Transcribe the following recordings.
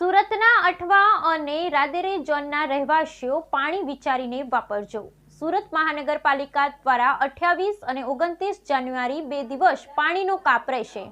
સુરતના અઠવા અને રાદેરે ઝોનના રહેવાસીઓ પાણી વિચારીને વાપરજો સુરત મહાનગરપાલિકા દ્વારા અઠ્યાવીસ અને ઓગણત્રીસ જાન્યુઆરી બે દિવસ પાણીનો કાપ રહેશે.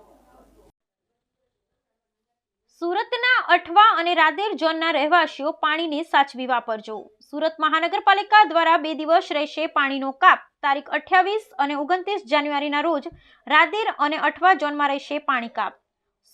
સુરતના અઠવા અને રાદેર ઝોનના રહેવાસીઓ પાણીને સાચવી વાપરજો સુરત મહાનગરપાલિકા દ્વારા બે દિવસ રહેશે પાણીનો કાપ. તારીખ અઠ્યાવીસ અને ઓગણત્રીસ જાન્યુઆરીના રોજ રાદેર અને અઠવા ઝોનમાં રહેશે પાણી કાપ.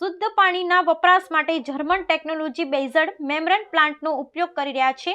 શુદ્ધ પાણીના વપરાશ માટે જર્મન ટેકનોલોજી બેઝડ મેમરન પ્લાન્ટનો ઉપયોગ કરી રહ્યા છે.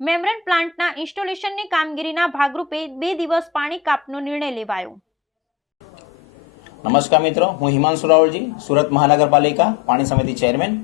મેમરન પ્લાન્ટના ઇન્સ્ટોલેશનની કામગીરીના ભાગરૂપે બે દિવસ પાણી કાપનો નિર્ણય લેવાયો. નમસ્કાર મિત્રો, હું હિમાંશુ રાવલજી સુરત મહાનગરપાલિકા પાણી સમિતિ ચેરમેન.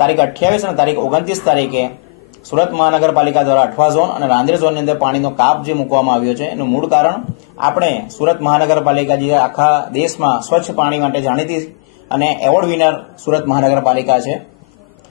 તારીખ અઠ્યાવીસ અને તારીખ ઓગણત્રીસ તારીખે સુરત મહાનગરપાલિકા દ્વારા અઠવા ઝોન અને રાંદેર ઝોનની અંદર પાણીનો કાપ જે મૂકવામાં આવ્યો છે, એનું મૂળ કારણ આપણે સુરત મહાનગરપાલિકા જે આખા દેશમાં સ્વચ્છ પાણી માટે જાણીતી અને એવોર્ડ વિનર સુરત મહાનગરપાલિકા છે.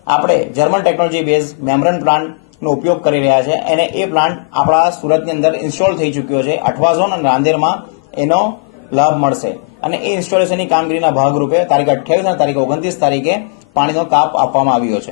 આપણે જર્મન ટેકનોલોજી બેઝ મેમરન પ્લાન્ટનો ઉપયોગ કરી રહ્યા છે. અને એ પ્લાન્ટ આપણા સુરતની અંદર ઇન્સ્ટોલ થઈ ચૂક્યો છે. અઠવાઝોન અને રાંદેરમાં એનો લાભ મળશે. અને એ ઇન્સ્ટોલેશનની કામગીરીના ભાગરૂપે તારીખ અઠ્યાવીસ અને તારીખ ઓગણત્રીસ તારીખે પાણીનો કાપ આપવામાં આવ્યો છે.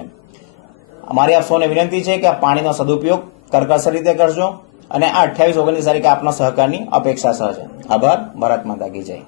અમારી આપ સૌને વિનંતી છે કે આ પાણીનો સદુપયોગ કરકસર રીતે કરજો. અને આ અઠ્યાવીસ ઓગણત્રીસ તારીખે આપના સહકારની અપેક્ષા સહ છે આભાર. ભારત માતા કી જય.